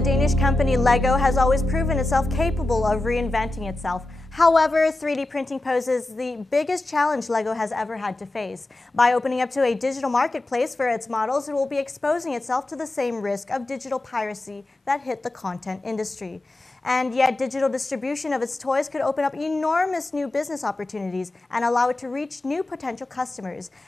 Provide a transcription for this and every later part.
Danish company LEGO has always proven itself capable of reinventing itself. However, 3D printing poses the biggest challenge LEGO has ever had to face. By opening up to a digital marketplace for its models, it will be exposing itself to the same risk of digital piracy that hit the content industry. And yet, digital distribution of its toys could open up enormous new business opportunities and allow it to reach new potential customers,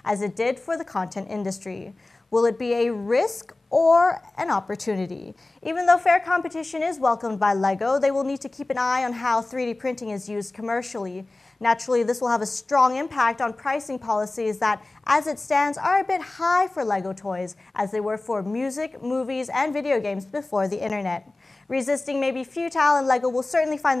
as it did for the content industry. Will it be a risk or an opportunity? Even though fair competition is welcomed by LEGO, they will need to keep an eye on how 3D printing is used commercially. Naturally, this will have a strong impact on pricing policies that, as it stands, are a bit high for LEGO toys, as they were for music, movies, and video games before the internet. Resisting may be futile, and LEGO will certainly find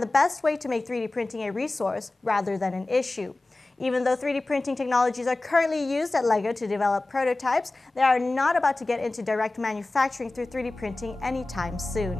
the best way to make 3D printing a resource rather than an issue. Even though 3D printing technologies are currently used at LEGO to develop prototypes, they are not about to get into direct manufacturing through 3D printing anytime soon.